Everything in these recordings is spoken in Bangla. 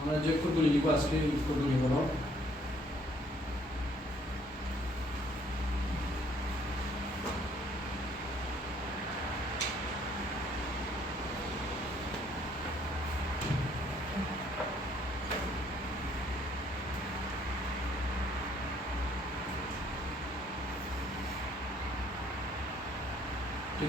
আমরা যে কোডগুলি লিখব আজকে কোডগুলি বলো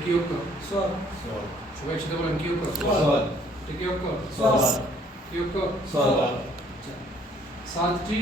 কি অক্ষর? সর সবাই একসাথে বলেন কি অক্ষর? সর এটা কি অক্ষর? সর ইয়ক আচ্ছা। সাতটি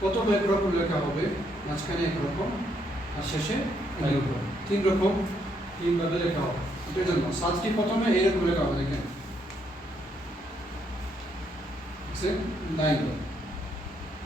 প্রথমে একরকম লেখা হবে? মাঝখানে একরকম আর শেষে তিন রকম। তিনভাবে লেখা হবে। এটার জন্য সাতটি প্রথমে এইরকম লেখা হবে দেখেন। লাইন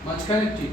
মাঝখানে টি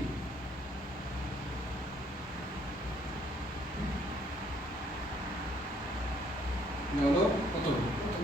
হলো কত?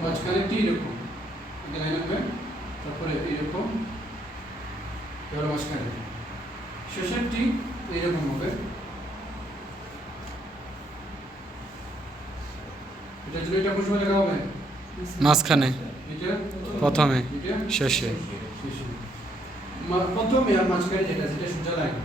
মাঝখানে টি এরকম। এইরকম মাঝখানে। শেষেরটি এইরকম হবে। এটার জন্য এটা কোন লেখা হবে? মাঝখানে প্রথমে শেষে। প্রথমে আর মাঝখানে যেটা সেটা সোজা লাইন।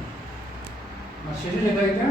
আর শেষে যেটা এটা?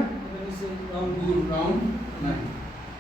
রাউন্ড লাইন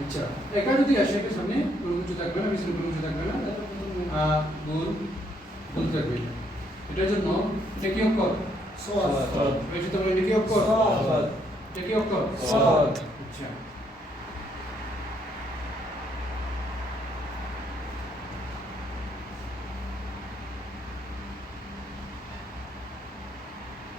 আচ্ছা একা যদি আসে সামনে কোনো কিছু থাকবে না পিছনে কোনো কিছু থাকবে না। গোল। কোন থাকবে এটার জন্য এটা কি অক্ষর? এটা তোমার এটা কি অক্ষর? এটা কি অক্ষর? আচ্ছা।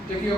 এটা কি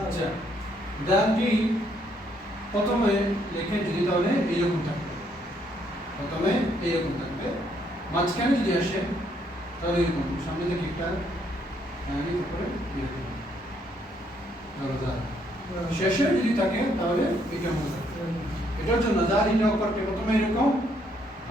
আচ্ছা। দালটি প্রথমে লেখে যদি তাহলে এইরকম থাকবে। প্রথমে এইরকম থাকবে। মাঝখানে যদি আসে, তাহলে এরকম সামনে থেকে একটা উপরে এরকম শেষে যদি থাকে, তাহলে এটা হবে এটার জন্য দাল এটা অক্ষরটি প্রথমে এরকম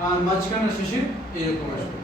আর মাঝখানে শেষে এরকম আসবে।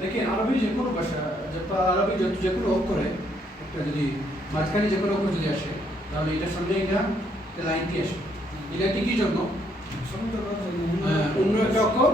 দেখেন আরবি যে কোনো ভাষা আরবি যে কোনো অক্ষরে একটা যদি মাঝখানে যে কোনো অক্ষর যদি আসে, তাহলে এটা সামনে এটা লাইনটি আসবে এটা কি কি জন্য? অন্য একটা অক্ষর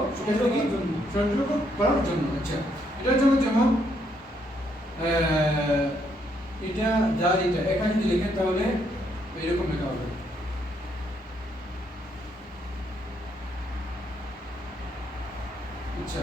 করার জন্য আচ্ছা। এটার জন্য যেমন এটা যা এটা এখানে যদি লেখেন তাহলে এরকম হবে। আচ্ছা।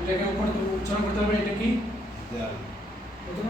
এটাকে উপর উচ্চারণ করতে হবে এটা কি?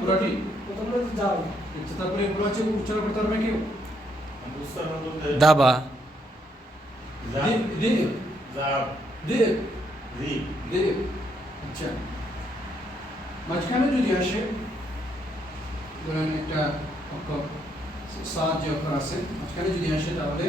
পুরোটি প্রথমে জাল। আচ্ছা তারপরে উচ্চারণ করতে হবে কি দাবা দে দে দে দে আচ্ছা মাঝখানে যদি আসে ধরেন একটা অক্ষর সাত যে অক্ষর আছে মাঝখানে যদি আসে তাহলে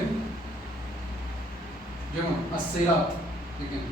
যেমন আসিরাত দেখেন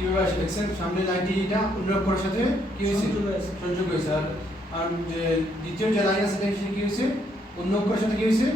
কীভাবে আসবে দেখছেন? সামনে লাইনটি এটা অন্য করার সাথে কি হয়েছে? সংযোগ হয়েছে। আর আর যে দ্বিতীয় যে লাইন আছে সেটা কি হয়েছে? অন্য অক্ষরের সাথে কি হয়েছে?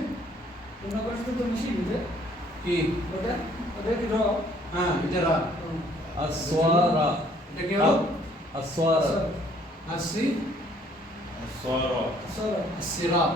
অন্য অক্ষরের সাথে তো মিশিয়ে দিতে কি? ওটা ওটা কি র? হ্যাঁ এটা রা। আসওয়ারা এটা কি হলো? আসওয়ারা আসি। আসওয়ারা আসওয়ারা সিরাত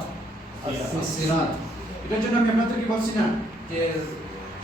সিরাত এটার জন্য আমি আপনাদেরকে বলছি না যে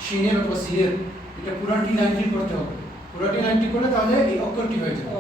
সিনের বা সিনের এটা পুরাটি লাইনটি করতে হবে। পুরাটি লাইনটি করলে তাহলে এই অক্ষরটি হয়ে যাবে।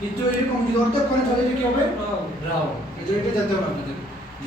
কিন্তু এরকম যদি অর্ধেক করে তাহলে এটা কি হবে? এই জন্য এটা জানতে হবে আপনাদের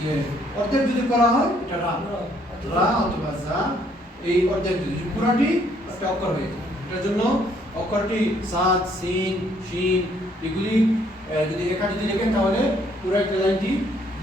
যে অর্ধেক যদি করা হয় এটা রা। রা অথবা জা এই অর্ধেক যদি পুরাটি একটা অক্ষর হয়ে যায়। এটার জন্য অক্ষরটি সাত সিন শিন এগুলি যদি একা যদি লেখেন তাহলে পুরো একটা লাইনটি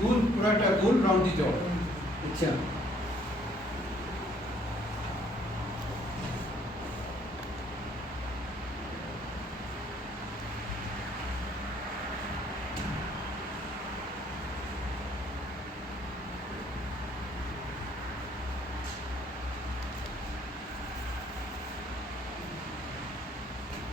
গুল পুরো একটা গুল রাউন্ড দিতে হবে। আচ্ছা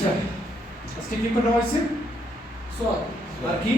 আচ্ছা আজকে কি করা হয়েছে সর আর কি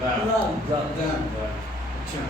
রাম দান আচ্ছা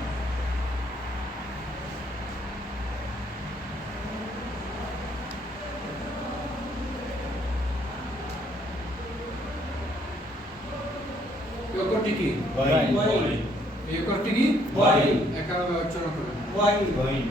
এই অক্ষরটি কি Going. Going. এই অক্ষরটি কি Going. একাভাবে উচ্চারণ করবেন Going. Going.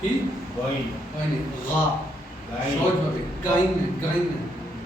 কি Going. হয়নি গা Going. সহজভাবে গাইন না গাইন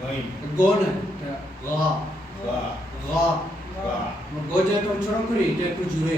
না Going. গ না গা গা গ যে উচ্চারণ করি এটা একটু জুড়ে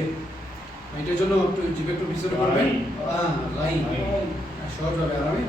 এটার জন্য একটু জিভে একটু করবেন হ্যাঁ আরামে.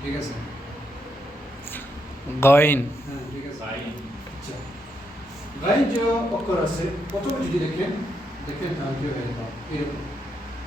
ঠিক আছে গয়েন হ্যাঁ ঠিক আছে আচ্ছা গাইন যে অক্ষর আছে প্রথমে যদি দেখেন দেখেন তাহলে কি হয়ে যাবে এরকম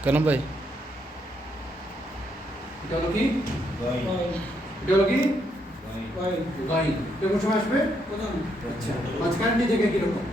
কেন ভাই এটা হলো কি. এটা হলো কি সময় আসবে? প্রথম আচ্ছা মাঝখানটি কীরকম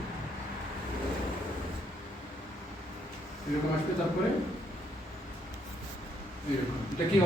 এরকম আসবে তারপরে? এরকম এটা কি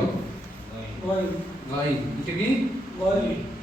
এটা কি.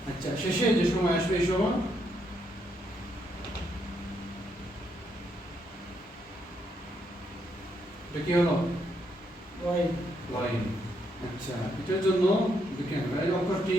আচ্ছা শেষে যে সময় আসবে এই সময়? এটা কি হলো. লাইন আচ্ছা এটার জন্য দেখেন এই অক্ষরটি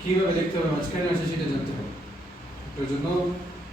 কীভাবে দেখতে হবে মাঝখানে আছে সেটা জানতে হবে। এটার জন্য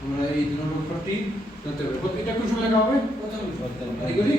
আমরা এই দুটো অক্ষরটি জানতে হবে এটা কোন সময় লেখা হবে? এগুলি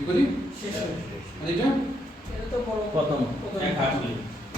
এগুলি আর এটা? প্রথম।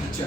আচ্ছা।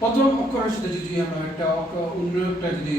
প্রথম অক্ষরের সাথে যদি আমরা একটা অক্ষর অন্য একটা যদি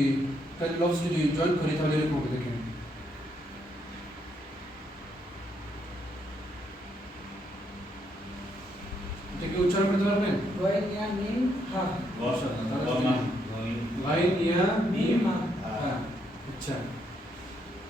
লফস যদি জয়েন করি তাহলে এরকম দেখেন। কি উচ্চারণ করতে পারবেন গোয়েন ইয়া মিম হা লাইন ইয়া মিম হা হ্যাঁ আচ্ছা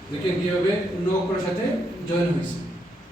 দেখেন কীভাবে অন্য অক্ষরের সাথে জয়েন হয়েছে।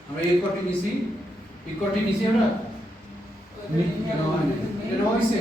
আমরা এই অক্ষরটি নিছি। এই অক্ষরটি নিছি আমরা? নেওয়া হয়েছে?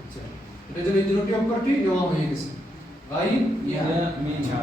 আচ্ছা। এটা জন্য এই দুটি অক্ষরটি নেওয়া হয়ে গেছে। লাইন ইয়া মিম। আচ্ছা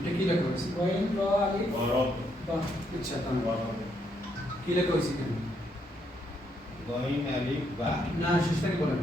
এটা কি লেখা হয়েছে গোয়েন র আলিফ বা আচ্ছা তাহলে কি লেখা হয়েছে কেন Going alif ba না শেষটাকে বলেন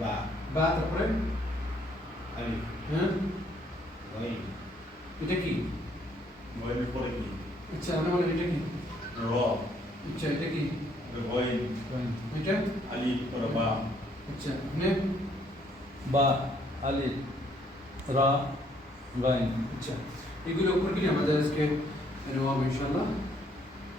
ba বা তারপরে alif হ্যাঁ going এটা কি Going পরে কি আচ্ছা আমরা বলেন এটা কি র আচ্ছা এটা কি going Going. এটা আলি পরে বা আচ্ছা আপনি Ba. Alif. Ra. Going. আচ্ছা এগুলো করবি আমাদের আজকে নেওয়া ইনশাল্লাহ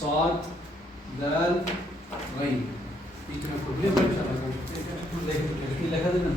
সাদ, দাল গাইন এই করবি আমরা ইনশাআল্লাহ কি লেখা দেবেন?